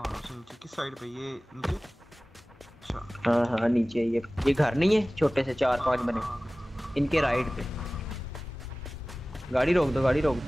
हाँ नीचे किस साइड पे ये नीचे। अच्छा। हाँ हाँ नीचे ये ये घर नहीं है? छोटे से चार पाँच बने। हाँ, इनके राइट पे। गाड़ी रोक दो गाड़ी रोक दो।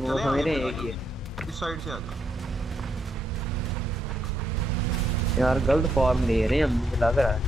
वो रहे फिर हैं आगे। इस साइड से आ जाओ यार गलत फॉर्म ले रहे हैं हम मुझे लग रहा है।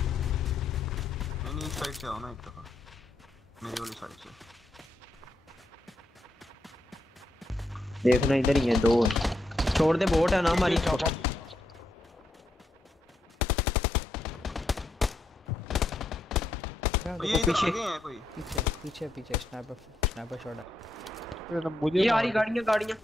नहीं इस साइड से आओ ना एक दफ़ा। मेरे वाली साइड से। देखो ना इधर ही है दो। हैं। छोड़ दे बोट है ना हमारी। इधर पीछे। हैं पीछे पीछे पीछे स्नाइपर स्नाइपर शॉट है। ये ना मुझे ये आ रही गाड़ियाँ गाड़ियाँ।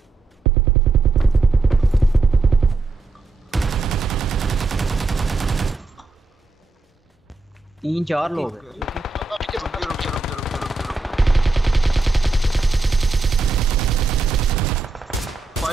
तीन चार लोग हैं।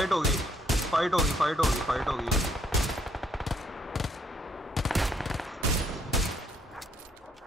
रुक फाइट होगी फाइट होगी फाइट होगी।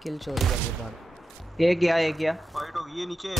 किल चोरी कर दी बाहर एक गया एक गया। फाइट होगी ये नीचे है।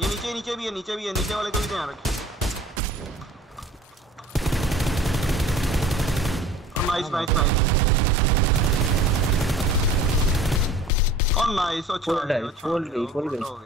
ये नीचे नीचे भी है नीचे भी है नीचे वाले को भी ध्यान रखिए। नाइस नाइस नाइस और नाइस अच्छा Full है, die, अच्छा full हो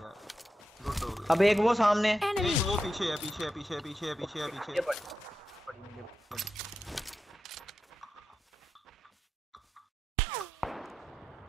अब एक वो सामने। है। एक वो पीछे है पीछे है पीछे है पीछे है पीछे है पीछे।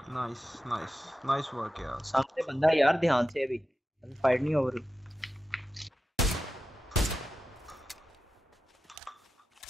नाइस नाइस नाइस वर्क यार। सामने बंदा यार ध्यान से अभी। अभी फाइट नहीं हो रही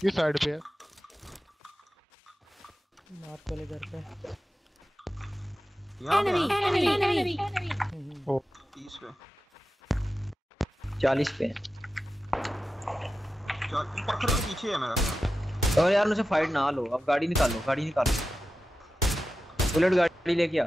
ये साइड पे है। मार्क वाले घर पे। है, enemy, enemy. हम्म, तीस पे। चालीस पे। पत्थर के पीछे है मेरा। और यार मुझे फाइट ना लो। अब गाड़ी निकालो गाड़ी निकालो। बुलेट गाड़ी लेके आ।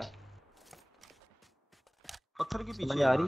पत्थर के पीछे आ रही?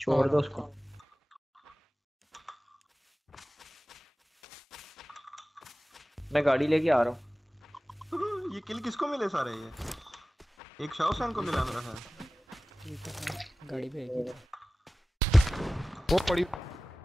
छोड़ दो उसको। मैं गाड़ी लेके आ रहा हूँ। ये किल किसको मिले सारे ये? एक शाओसैन को मिला मेरा ख्याल। है हाँ, गाड़ी पे ही। वो पड़ी।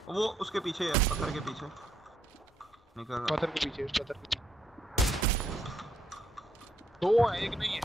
वो उसके पीछे है पत्थर के पीछे। निकल। रहा पत्थर के पीछे पत्थर के पीछे। दो हैं एक नहीं है।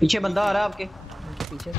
पीछे बंदा आ रहा है आपके। पीछे से।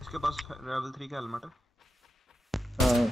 इसके पास लेवल 3 का हेलमेट है। हाँ।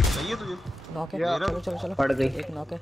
चाहिए तुझे? नॉक है। यार, चलो चलो चलो। पड़ गई। एक नॉक है।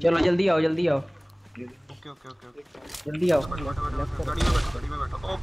चलो जल्दी आओ जल्दी आओ। Okay okay okay okay. जल्दी आओ। गाड़ी में बैठ गाड़ी में बैठो। ओ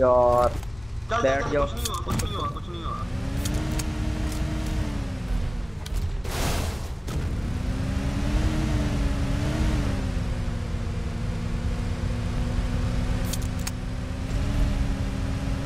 यार बैठ जाओ। कुछ नहीं हुआ कुछ नहीं हुआ कुछ नहीं हुआ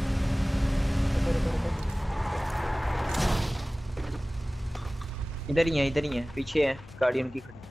रुको रुको रुको इधर ही है इधर ही है पीछे है गाड़ी उनकी खड़ी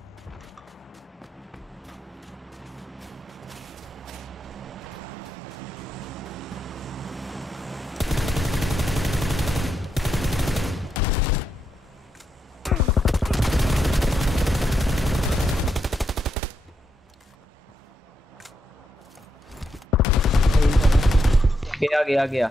गया गया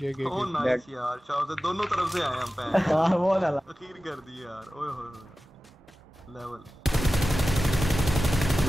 गया ओ नाइस यार से दोनों तरफ़ से आए हम पे हाँ वो डाला अखीर कर दी यार ओए होए होए लेवल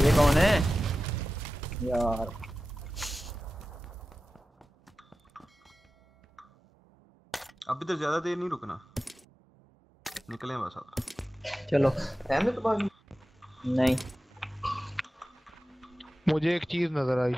ये कौन है? यार। अभी तो ज़्यादा देर नहीं रुकना। निकले बस अब। चलो। नहीं। मुझे एक चीज़ नज़र आई।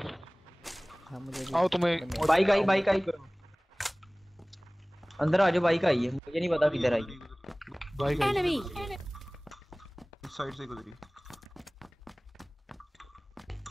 हाँ मुझे आओ तुम्हें बाइक आई बाइक आई। अंदर आ जाओ बाइक आई है। मुझे नहीं पता किधर आई बाइक आई। Enemy. इस साइड से गुजरी।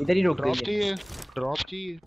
इधर ही रुक ड्रॉप गई है चाहिए ड्रॉप चाहिए।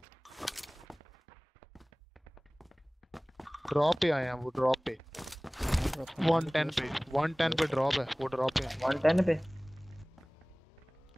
ड्रॉप पे आए हैं वो ड्रॉप पे। Drop करना है, 110 पे 110 पे ड्रॉप है वो ड्रॉप पे। 110 पे।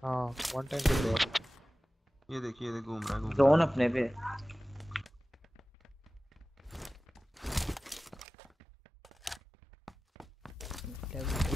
हाँ 110 पे ड्रॉप है। ये देखिए ये घूम रहा है घूम जोन अपने पे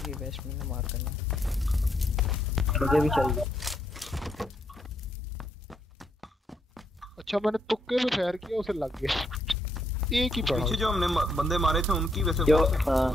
की वेस्ट में मार करना मुझे भी चाहिए अच्छा मैंने तुक्के पे फायर किया उसे लग गया एक ही पड़ा पीछे जो हमने बंदे मारे थे उनकी वैसे जो हाँ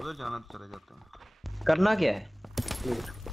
उधर जाना तो चले जाते हैं करना क्या है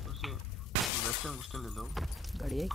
उसे वेस्टर्न वेस्टर्न ले लो गाड़ी है।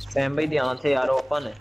सैम भाई ध्यान से यार ओपन है।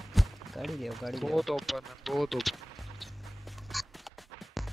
गाड़ी ले गाड़ी ले बहुत ओपन है बहुत ओपन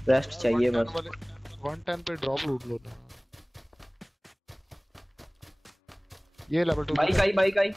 रेस्ट चाहिए बस। 110 पे ड्रॉप लूट लो ना ये लेवल 2 बाइक आई बाइक आई।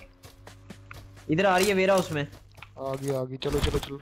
इधर आ रही है वेरा उसमें। आ गई आ गई। चलो चलो चलो।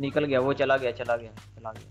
निकल गया वो चला गया चला गया चला गया।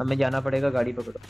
हमें जाना पड़ेगा गाड़ी पकड़ो।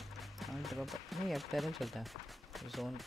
हाँ ड्रॉप नहीं अब पैदल चलता है। जोन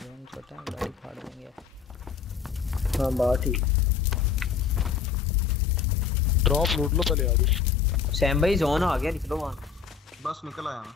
जोन छोटा है गाड़ी फाड़ देंगे। हाँ बात ही ड्रॉप लूट लो पहले आ गई सैम भाई जोन आ गया निकलो वहाँ। बस निकल आया मैं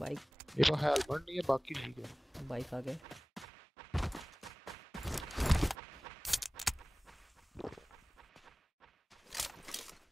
बाइक ये तो हेलमेट नहीं है बाकी ठीक है। बाइक आ गए।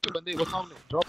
तो बंदे वो सामने ड्रॉप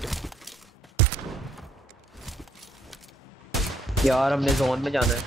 यार हमने जोन में जाना है।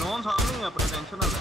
नॉन सामने है अपने टेंशन ना ले।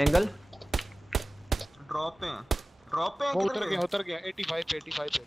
एंगल ड्रॉप पे हैं। ड्रॉप पे हैं किधर उतर गया उतर गया। 85 पे 85 पे।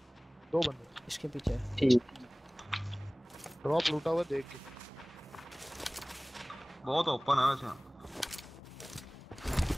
दो बंदे। इसके पीछे है। ठीक। ड्रॉप लूटा हुआ देख के। बहुत ओपन है वैसे।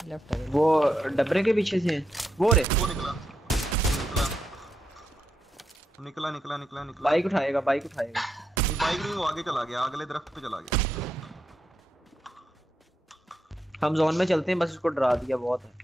लेफ़्ट आ गए वो डबरे के पीछे से हैं। वो रे। वो निकला। निकला। निकला निकला निकला निकला। बाइक उठाएगा बाइक उठाएगा। बाइक नहीं वो आगे चला गया। अगले दरख्त पे चला गया। हम जोन में चलते हैं बस इसको डरा दिया बहुत है।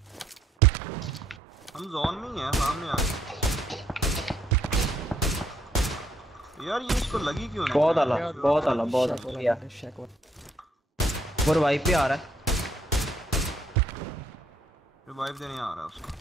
हम जोन में ही हैं सामने आ गए यार ये इसको लगी क्यों नहीं? बहुत आला बहुत आला बहुत आला। वाला या गाड़ी, वो रिवाइव पे आ रहा है। रिवाइव देने आ रहा है उसको।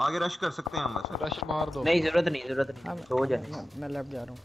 आगे रश कर सकते हैं हम वैसे। रश मार दो। नहीं ज़रूरत नहीं ज़रूरत हाँ नहीं। मैं- दो जने। मैं, मैं लेफ़्ट जा रहा हूँ।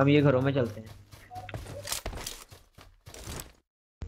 हम ये घरों में चलते हैं।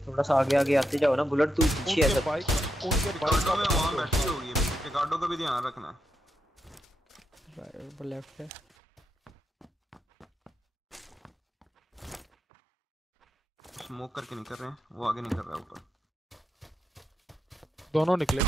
थोड़ा सा आगे आगे आते जाओ ना। बुलेट तू पीछे है सब। उनके बाइक में वहाँ बैठी होगी। टिकाडो का भी ध्यान रखना। है ऊपर लेफ़्ट पे स्मोक करके नहीं कर रहे हैं। वो आगे नहीं कर रहा है ऊपर। दोनों निकले।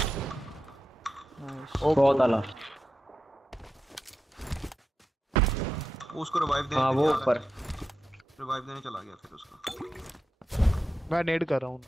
बहुत आला। उसको रिवाइव देने हाँ वो ऊपर। रिवाइव देने चला गया फिर उसको। मैं नेड कर रहा हूँ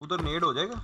उधर नेड हो जाएगा?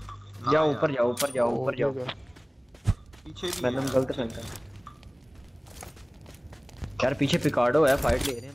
जाओ ऊपर जाओ ऊपर जाओ ऊपर जाओ। पीछे भी मैंने है। गलत फेंका यार पीछे पिकार्डो है फाइट ले रहे हैं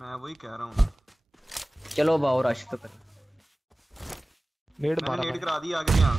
मैं वही कह रहा हूँ। चलो बाओ रश तो करें नेड मारा नेड करा दिया आगे ध्यान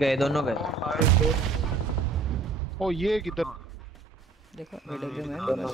गए दोनों गए। ओ ये किधर? देखो एडब्ल्यू में दोनों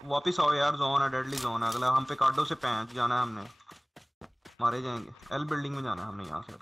वापिस आओ यार जोन है डेडली जोन है। अगला हम पे कार्डो से पैंच जाना है हमने। मारे जाएँगे। एल बिल्डिंग में जाना है हमने यहाँ से।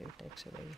ये टैक्स है भाई।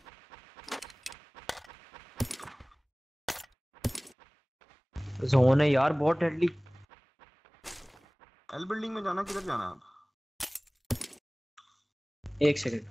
जोन है यार बहुत डेडली एल बिल्डिंग में जाना किधर जाना है अब? एक सेकंड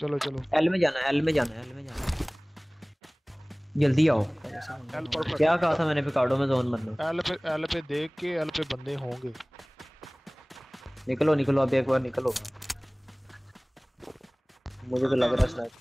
चलो चलो। एल में जाना है एल में जाना है एल में जाना जल्दी आओ। क्या कहा था मैंने? पिकार्डो में जोन बनना एल पे एल पे देख के एल पे बंदे होंगे। निकलो निकलो अब एक बार निकलो। मुझे तो लग रहा है स्नाइपर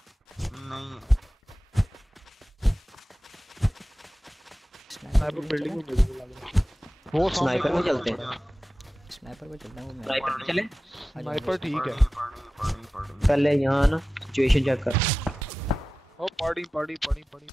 नहीं। स्नाइपर स्नाइपर बिल्डिंग में मुझे लग रहा वो स्नाइपर में चलते हैं। स्नाइपर पे चलता हूँ मैं स्नाइपर पे चले? स्नाइपर ठीक है। पहले यहाँ ना सिचुएशन चेक कर। ओ पड़ी पड़ी पड़ी पड़ी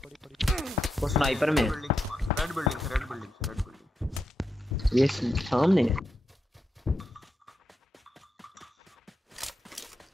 वो स्नाइपर में। रेड बिल्डिंग से रेड बिल्डिंग से रेड बिल्डिंग ये सामने है।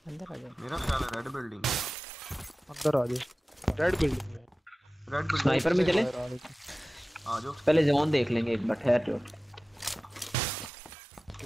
अंदर आ जाओ। मेरा ख्याल है रेड बिल्डिंग अंदर आ जाओ। रेड बिल्डिंग में रेड बिल्डिंग स्नाइपर में चले? आ जाओ। पहले जोन देख लेंगे एक बार ठहर जाओ।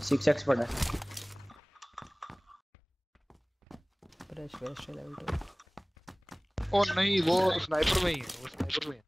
सिक्स एक्स पड़ा है। फ्रेश फ्रेश लेवल टू ओ नहीं वो स्नाइपर में ही है वो स्नाइपर में है।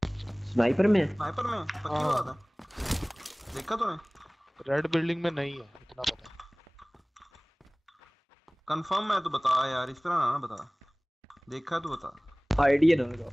स्नाइपर में? स्नाइपर में पक्की हाँ। बात है। देखा तूने? रेड बिल्डिंग में नहीं है इतना पता कंफर्म है तो बता यार इस तरह ना ना बता। देखा तो बता। आईडिया ना लगाओ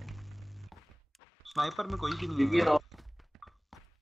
स्नाइपर में कोई भी नहीं है।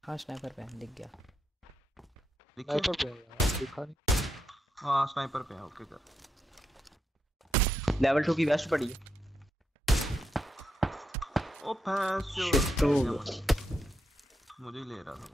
हाँ स्नाइपर पे दिख गया। स्नाइपर पे यार देखा नहीं। हाँ स्नाइपर पे है ओके कर। लेवल 2 की वेस्ट पड़ी है। ओ हो। मुझे ही ले रहा था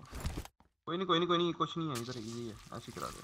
कोई नहीं कोई नहीं कोई नहीं कुछ नहीं है इधर इजी है ऐसे करा दे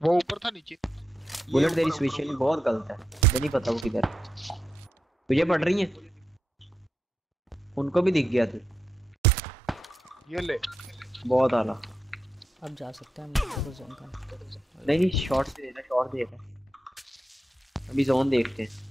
वो ऊपर था नीचे बुलेट तेरी ऊपर- बहुत गलत है मुझे नहीं पता वो किधर है। तुझे पड़ रही है उनको भी दिख गया तू ये ले बहुत आला अब जा सकते हैं हम लोग जोन का नहीं नहीं शॉट से देना शॉट दे रहा है अभी जोन देखते हैं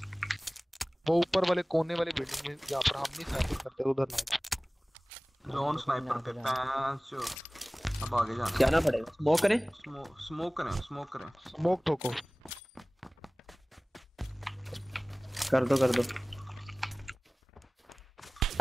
वो ऊपर वाले कोने वाले बिल्डिंग में जहाँ पर हम नहीं स्नाइपर करते उधर नहीं जोन स्नाइपर पे आगे अब आगे जाना जाना पड़ेगा? स्मोक करें? स्मोक स्मोक करें स्मोक करें। स्मोक ठोको। कर दो कर दो।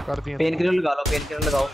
कर दिया पेन किलर लगा लो पेन किलर लगाओ।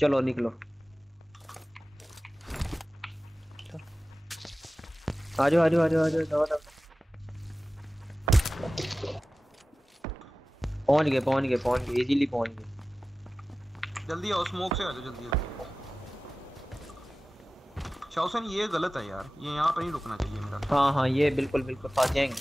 चलो निकलो। आ जाओ आ जाओ आ जाओ आ जाओ। दवा दवा पहुँच गए पहुँच गए पहुँच गए इजीली पहुँच गए। जल्दी आओ स्मोक से आ जाओ जल्दी जल्दी शाओसन ये गलत है यार ये यहाँ पे नहीं रुकना चाहिए मेरा। हाँ हाँ ये बिल्कुल बिल्कुल फंस जाएँगे।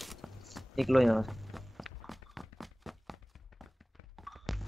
निकलो यहाँ से।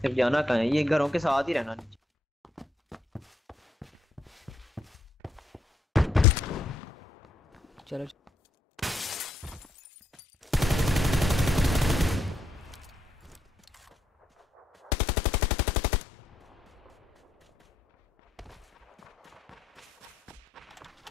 सिर्फ़ जाना कहाँ है? ये घरों के साथ ही रहना नीचे। चलो।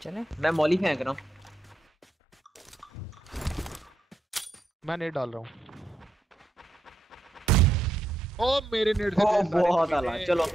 चले। मैं मॉली फेंक रहा हूँ। मैं नेट डाल रहा हूँ। ओ मेरे नेट से बहुत आला। चलो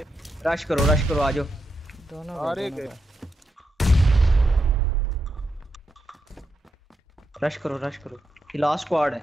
रश करो रश करो आ जाओ। दोनों अरे गए, दोनों गए। गए। रश करो रश करो। ये लास्ट स्क्वाड है।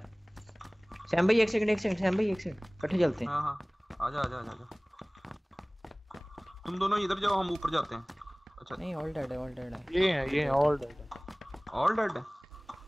सैम भाई एक सेकंड एक सेकंड सैम भाई एक सेकंड इकट्ठे चलते हैं। हाँ हाँ। आजा आजा आजा आजा तुम दोनों इधर जाओ हम ऊपर जाते हैं। अच्छा। नहीं ऑल डेड है ऑल डेड है। ये है ये ऑल डेड है। ऑल डेड है?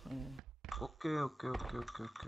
हम्म, okay okay okay okay okay.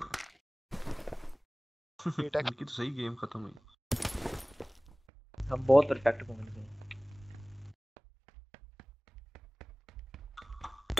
ये टैक इनकी तो सही गेम खत्म हुई। हम बहुत परफेक्ट पहुँच गए।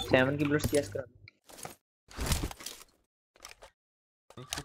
सेवन की बुलेट्स कैस करा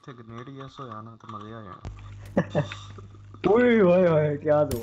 किथे ग्रेनेड ही ऐसा होया ना तो मज़े आ जाना ओए ओए ओए क्या दो?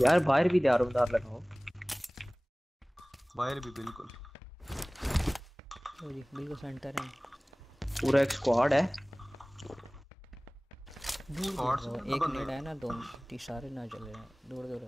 यार बाहर भी दारोमदार लगाओ बाहर भी बिल्कुल। बिल्कुल सेंटर है। पूरा एक स्क्वाड है। दूर दूर से रहो, एक। नेड है ना दोनों ती सारे ना चल रहे हैं दूर दूर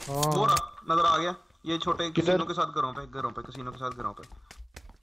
हाँ। रहा नज़र आ गया। ये छोटे? कसिनो के साथ घरों पे घरों पे कसिनो के साथ घरों पे।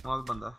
वहाँ पे बंदा है।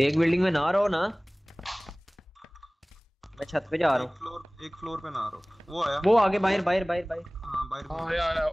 एक बिल्डिंग में ना रहो ना? मैं छत पे जा रहा एक हूँ फ्लोर एक फ्लोर पे ना रहो वो आया। वो आगे बाहर बाहर बाहर बाहर। हाँ बाहर हाँ घूम या या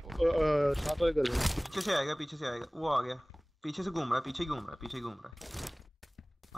साथ वाले कर पीछे से आएगा पीछे से आएगा। वो आ गया। पीछे से घूम रहा है पीछे ही घूम रहा है पीछे ही घूम रहा है।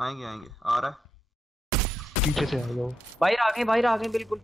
आएँगे आएँगे। आ रहा है। पीछे से आ जाओ बाहर आ गए बाहर आ गए बिल्कुल।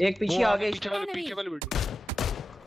एक पीछे आ गए पीछे वाले पीछे वाले बिल्डिंग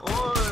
ओए।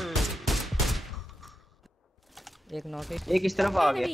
एक नॉक एक एक इस तरफ़ आ गया!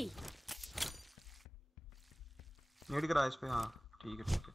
नेट करा इस पे हाँ। ठीक है ठीक है।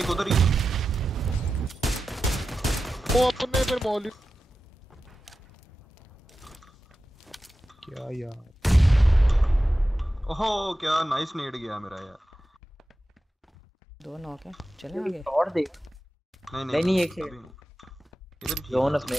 एक उधर ही वो अपने पे मौली क्या यार? ओहो क्या नाइस नेट गया मेरा यार। दो नॉक है। चले आगे। शॉट दे नहीं नहीं, नहीं, एक इधर जोन अपने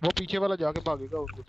वो पीछे वाला जाके भागेगा उनकी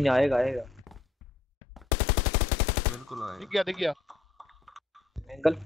नहीं आएगा आएगा। बिल्कुल आएगा। दिख गया दिख गया। एंगल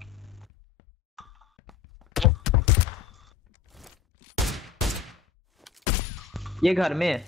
ये घर में है।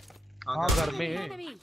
हाँ, हाँ घर में है।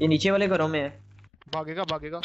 ये नीचे वाले घरों में है। भागेगा भागेगा।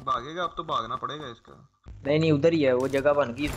भागेगा अब तो भागना पड़ेगा इसका। नहीं नहीं उधर ही है वो जगह बन गई।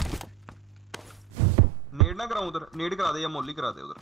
ना कराऊं उधर नेड करा दे या मोली करा दे उधर।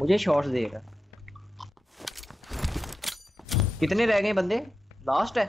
मुझे शॉट्स देगा कितने रह गए बंदे? लास्ट है।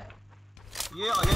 ये आगे।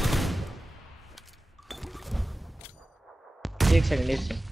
एक सेकंड एक सेकंड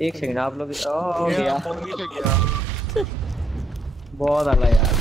एक सेकंड आप लोग ओ गया। गया बहुत आला यार।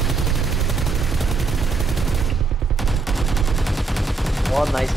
बहुत नाइस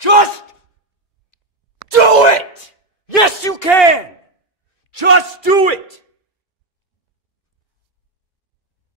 Just